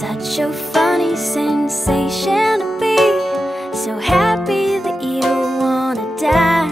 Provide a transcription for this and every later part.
Such a funny sensation to be. So happy that you wanna die.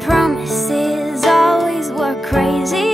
Promises always were crazy.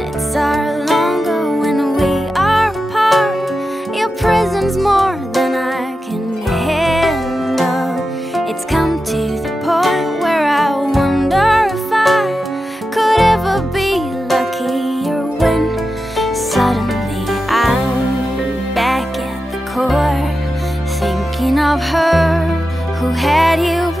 thinking of her who had you